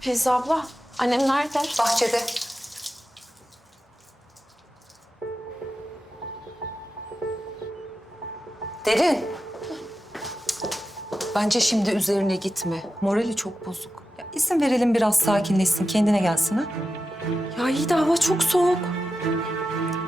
Filiz abla, annem nerede? Bahçede. Derin. Bence şimdi üzerine gitme. Morali çok bozuk. Ya izin verelim biraz sakinleşsin, kendine gelsin ha. Ya iyi de hava çok soğuk.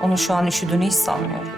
Onun şu an üşüdüğünü hiç sanmıyorum.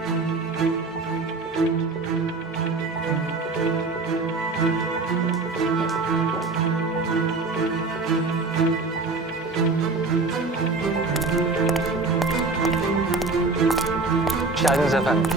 Geldiniz efendim.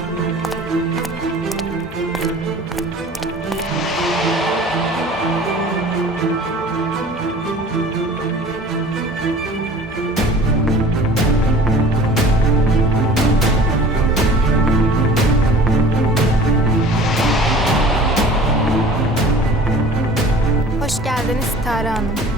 Hoş geldiniz Tara Hanım.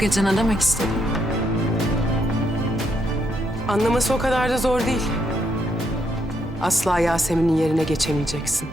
Gece ne demek istedin? Anlaması o kadar da zor değil. Asla Yasemin'in yerine geçemeyeceksin.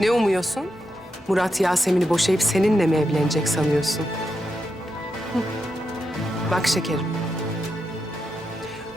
ne umuyorsun? Murat Yasemin'i boşayıp seninle mi evlenecek sanıyorsun? Bak şekerim.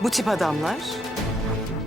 Bu tip adamlar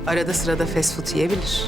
arada sırada fast food yiyebilir.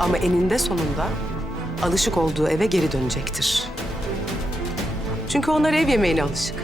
Ama eninde sonunda alışık olduğu eve geri dönecektir. Çünkü onlar ev yemeğine alışık.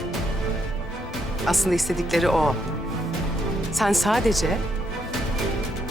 Aslında istedikleri o. Sen sadece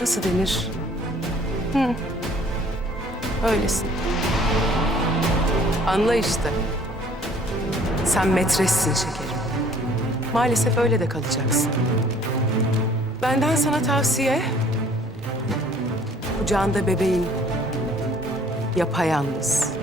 nasıl denir? Hı. Öylesin. Anla işte. Sen metressin şekerim. Maalesef öyle de kalacaksın. Benden sana tavsiye. Kucağında bebeğin yapayalnız.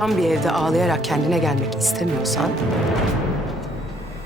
Tam bir evde ağlayarak kendine gelmek istemiyorsan...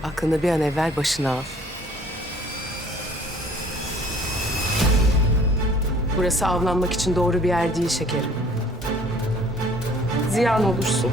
...aklını bir an evvel başına al. Burası avlanmak için doğru bir yer değil şekerim. Ziyan olursun.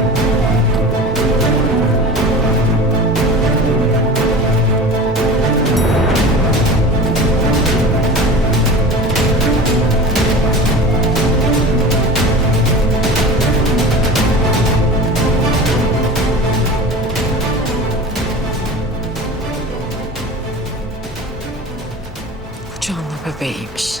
Bebeğiymiş.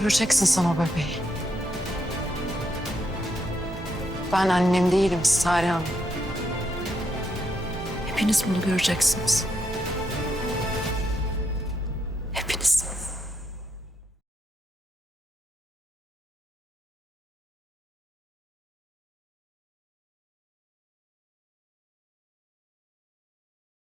Göreceksin sen o bebeği. Ben annem değilim Sare Hanım. Hepiniz bunu göreceksiniz.